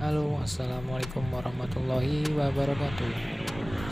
Halo, assalamualaikum warahmatullahi wabarakatuh.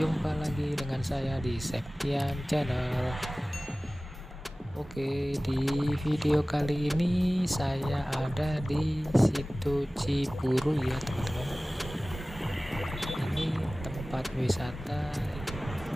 Jumpa lagi dengan saya di Septian Channel. Oke, di video kali ini saya ada di situ Ciburu ya, teman-teman. Ini tempat wisata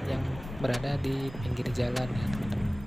yang berada di pinggir jalan ya, teman-teman.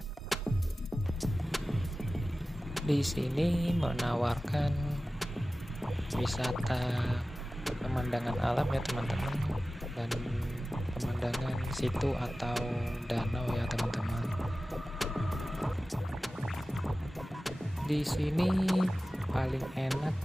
Di sini menawarkan wisata pemandangan alam ya teman-teman. Dan pemandangan situ atau danau ya teman-teman. Di sini paling enak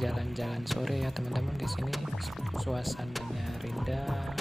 jalan-jalan sore ya teman-teman. Di sini suasananya rindah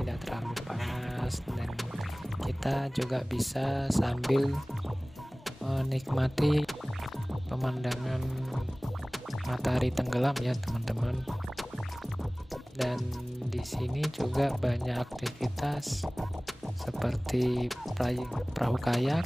tidak terlalu panas dan kita juga bisa sambil menikmati pemandangan matahari tenggelam ya teman-teman. Dan di sini juga banyak aktivitas seperti perahu kayak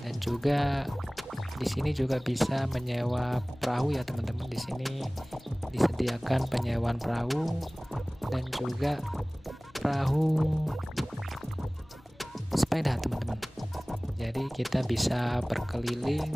dan juga di sini juga bisa menyewa perahu ya teman-teman. Di sini disediakan penyewaan perahu dan juga perahu sepeda teman-teman. Jadi kita bisa berkeliling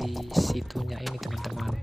di situnya ini teman-teman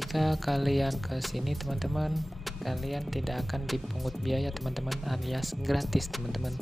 jika kalian ke sini teman-teman kalian tidak akan dipungut biaya teman-teman alias gratis teman-teman.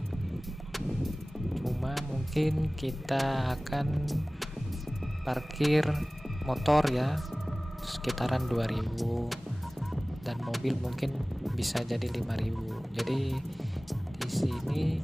Cuma mungkin kita akan parkir motor ya sekitaran 2000 dan mobil mungkin bisa jadi 5000 jadi di sini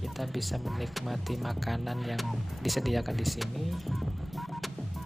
kita bisa menikmati makanan yang disediakan di sini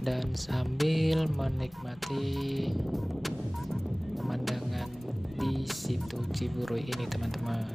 dan sambil menikmati pemandangan di situ Ciburu ini teman-teman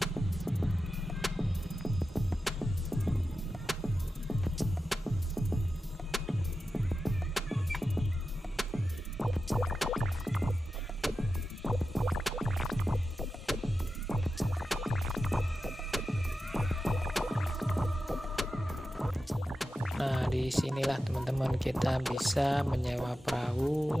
Di sinilah teman-teman kita bisa menyewa perahu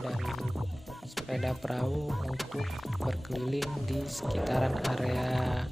dan sepeda perahu untuk berkeliling di sekitaran area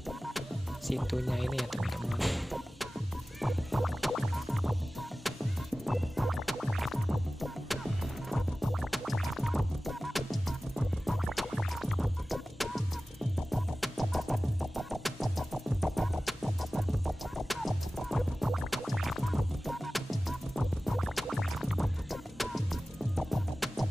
situnya ini ya teman-teman.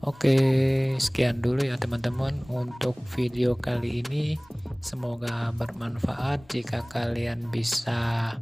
Oke, sekian dulu ya teman-teman untuk video kali ini. Semoga bermanfaat jika kalian bisa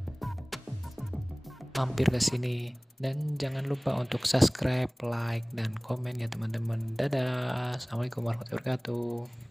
mampir ke sini dan jangan lupa untuk subscribe, like, dan komen ya teman-teman. Dadah. Assalamualaikum warahmatullahi wabarakatuh.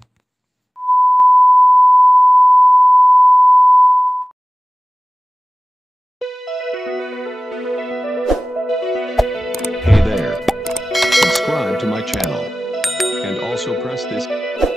is.